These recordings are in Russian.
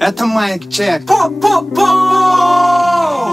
Это mic check.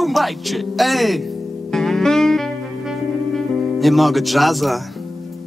Mic check Эй! Немного джаза.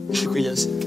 Нихуя себе.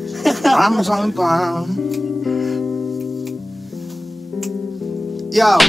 Йоу,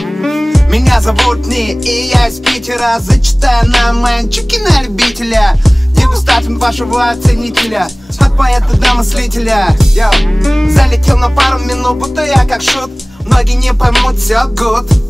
меня зовут Ни, и я из Питера. Зачитаю на мальчики на любителя. Дегустатор вашего оценителя. От поэта до мыслителя Йоу, залетел на пару минут, будто я как шут Многие не поймут, все good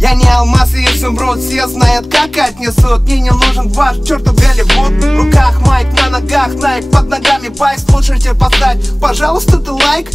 я не алмаз и изумруд, все знают, как отнесут. Мне не нужен ваш чертов Голливуд В руках майк, на ногах найк, под ногами байк. Слушайте, поставь, пожалуйста, ты лайк.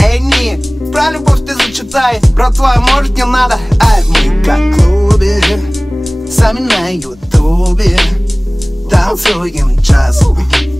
Эй, не, про любовь ты зачитай. Братва, может не надо. Ай, мы как в клубе Сами на ютубе. Танцуем час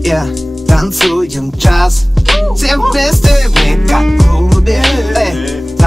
yeah, Танцуем час Все вместе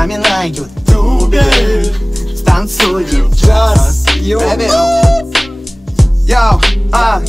На ютубе Танцуем час Baby, Йоу, а.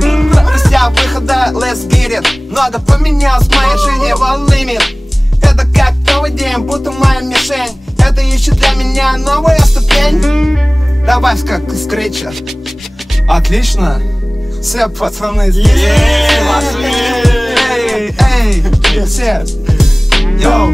Друзья, выхода, let's get it. Много поменялось в моей жизни, волнами Это как новый день, будто моя мишень. Это ищет для меня новая ступень. Добавь как скретчер Отлично. Все пацаны здесь. Эй, эй, все. Йоу.